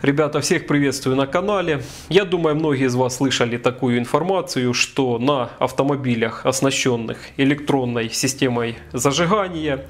Ребята, всех приветствую на канале. Я думаю, многие из вас слышали такую информацию, что на автомобилях, оснащенных электронной системой зажигания,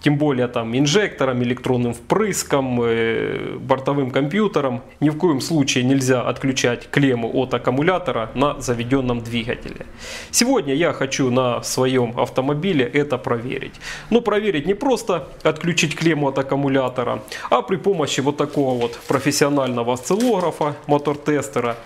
тем более там инжектором, электронным впрыском, э, бортовым компьютером, ни в коем случае нельзя отключать клемму от аккумулятора на заведенном двигателе. Сегодня я хочу на своем автомобиле это проверить. Но проверить не просто отключить клемму от аккумулятора, а при помощи вот такого вот профессионального осциллографа, мотор-тестера,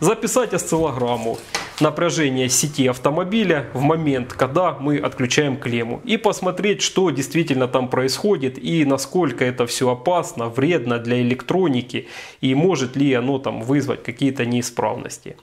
записать осциллограмму напряжение сети автомобиля в момент, когда мы отключаем клемму. И посмотреть, что действительно там происходит и насколько это все опасно, вредно для электроники и может ли оно там вызвать какие-то неисправности.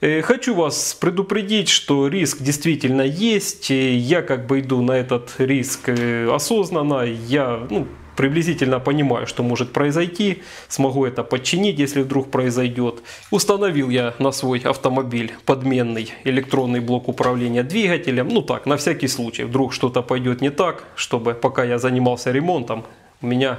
Э, хочу вас предупредить, что риск действительно есть. Я как бы иду на этот риск э, осознанно. Я ну, приблизительно понимаю, что может произойти, смогу это подчинить, если вдруг произойдет. Установил я на свой автомобиль подменный электронный блок управления двигателем, ну так, на всякий случай, вдруг что-то пойдет не так, чтобы пока я занимался ремонтом, у меня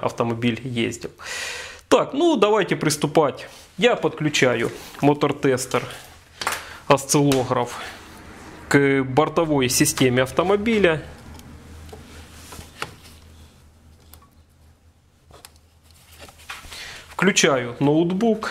автомобиль ездил. Так, ну давайте приступать. Я подключаю мотор-тестер, осциллограф к бортовой системе автомобиля. Включаю ноутбук.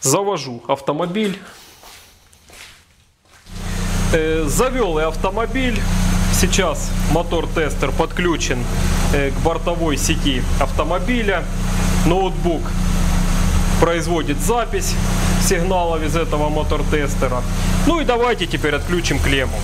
Завожу автомобиль. Э, завел я автомобиль. Сейчас мотор-тестер подключен э, к бортовой сети автомобиля. Ноутбук производит запись сигналов из этого мотор-тестера. Ну и давайте теперь отключим клемму.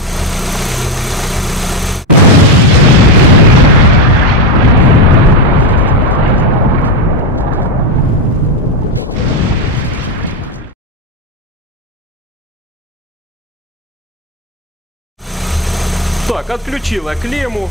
Так, отключила клемму.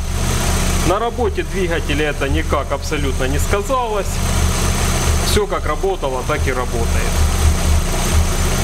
На работе двигателя это никак абсолютно не сказалось. Все как работало, так и работает.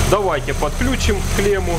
Давайте подключим клемму.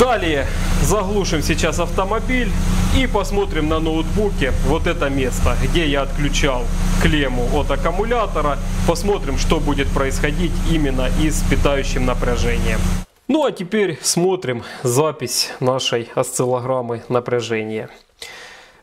Далее заглушим сейчас автомобиль и посмотрим на ноутбуке вот это место, где я отключал клемму от аккумулятора. Посмотрим, что будет происходить именно и с питающим напряжением. Ну а теперь смотрим запись нашей осциллограммы напряжения.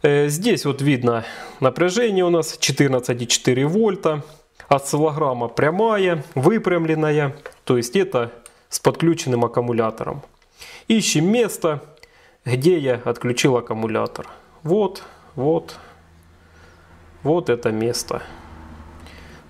Э, здесь вот видно напряжение у нас 14,4 вольта. Осциллограмма прямая, выпрямленная. То есть это с подключенным аккумулятором. Ищем место, где я отключил аккумулятор. Вот, вот, вот это место.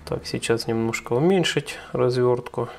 Так, сейчас немножко уменьшить развертку.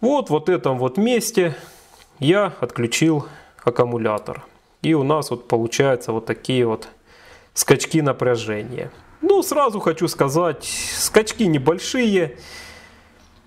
Вот, вот этом вот месте я отключил аккумулятор. И у нас вот получается вот такие вот скачки напряжения. Ну, сразу хочу сказать, скачки небольшие.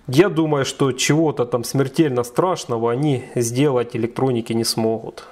Я думаю, что чего-то там смертельно страшного они сделать электроники не смогут.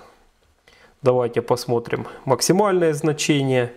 Давайте посмотрим максимальное значение.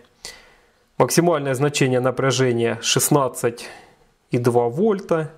Максимальное значение напряжения 16,2 вольта.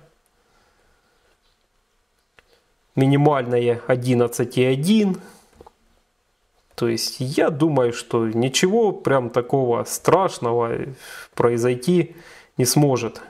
Минимальное 11,1 то есть я думаю, что ничего прям такого страшного произойти не сможет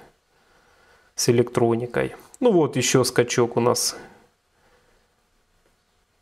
с электроникой. Ну вот еще скачок у нас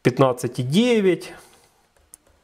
15,9.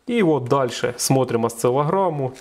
И вот дальше смотрим осциллограмму.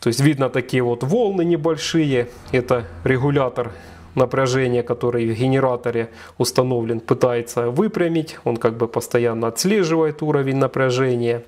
То есть видно такие вот волны небольшие. Это регулятор напряжение, который в генераторе установлен, пытается выпрямить. Он как бы постоянно отслеживает уровень напряжения.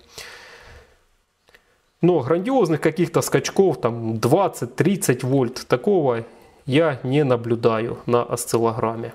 Но грандиозных каких-то скачков, там 20-30 вольт, такого я не наблюдаю на осциллограмме.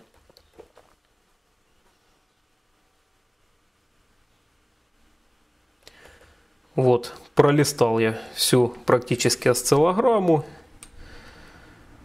Вот, пролистал я всю практически осциллограмму.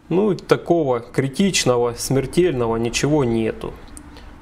Ну, такого критичного, смертельного ничего нету.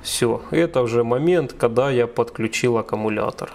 Все, это уже момент, когда я подключил аккумулятор.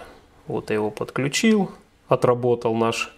Вот я его подключил, отработал наш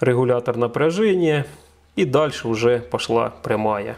регулятор напряжения. И дальше уже пошла прямая.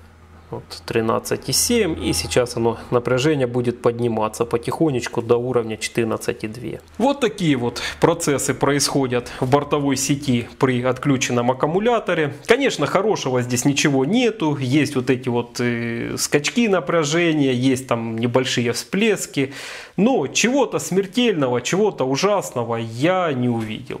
Вот 13,7 и сейчас оно напряжение будет подниматься потихонечку до уровня 14,2. Вот такие вот процессы происходят в бортовой сети при отключенном аккумуляторе. Конечно, хорошего здесь ничего нету. Есть вот эти вот э, скачки напряжения, есть там небольшие всплески. Но чего-то смертельного, чего-то ужасного я не увидел.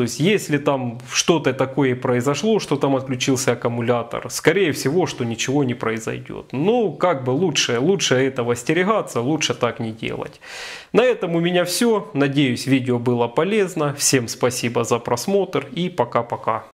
То есть, если там что-то такое произошло, что там отключился аккумулятор, скорее всего, что ничего не произойдет. Ну, как бы лучше, лучше этого остерегаться, лучше так не делать. На этом у меня все. Надеюсь, видео было полезно. Всем спасибо за просмотр и пока-пока.